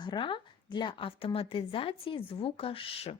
Гра для автоматизації звука Ш.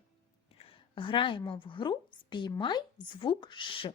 Граємо в гру Спіймай звук Ш.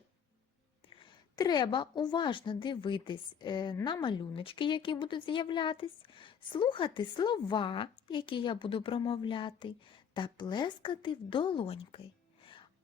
Треба уважно дивитись е, на малюночки, які будуть з'являтись, слухати слова, які я буду промовляти, та плескати в долоньки.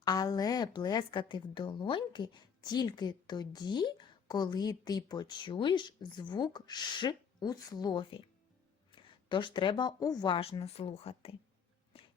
Але плескати в долоньки тільки тоді, коли ти почуєш звук Ш у слові. Тож треба уважно слухати.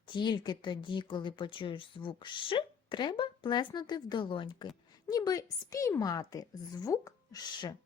Тільки тоді, коли почуєш звук Ш, треба плеснути в долоньки, ніби спіймати звук Ш.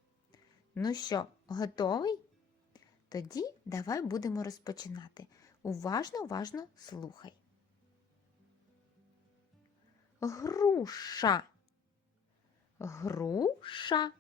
Ну що, готовий? Тоді давай будемо розпочинати. Уважно, уважно слухай. Груша. Груша.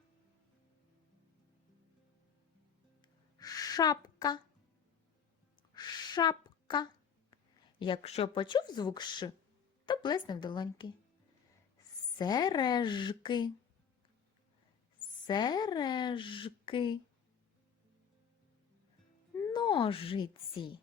Шапка. Шапка. Якщо почув звук Ш, то плесни в долоньки. Сережки. Сережки. Ножиці.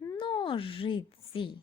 Ножиці.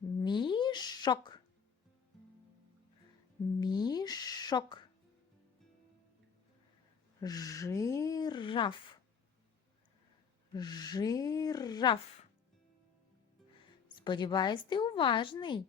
Мішок. Мішок. Жираф. Жираф. Сподіваюсь, ти уважний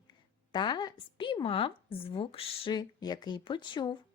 та спіймав звук Ш, який почув.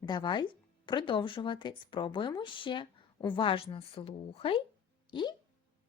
Давай продовжувати. Спробуємо ще. Уважно слухай і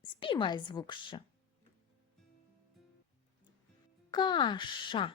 спіймай звук Ш. Каша.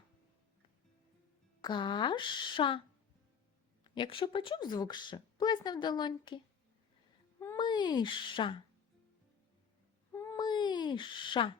Каша. Якщо почув звук Ш, плесни в долоньки. Миша. Миша.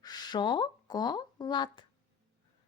Шоколад.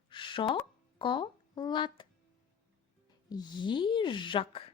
Шоколад. Їжак.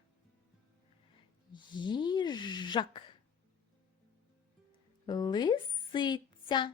Їжак. Лисиця.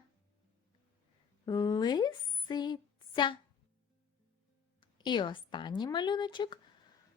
Лисиця. І останній малюночок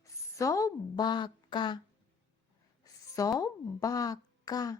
собака. Собака.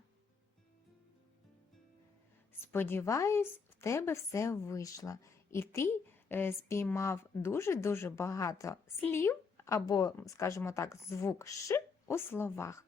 Сподіваюсь, в тебе все вийшло, і ти е, спіймав дуже-дуже багато слів, або, скажімо так, звук Ш у словах.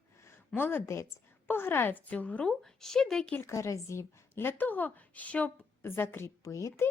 Молодець, пограй в цю гру ще декілька разів для того, щоб закріпити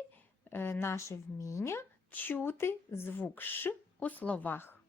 е, наше вміння чути звук Ш у словах.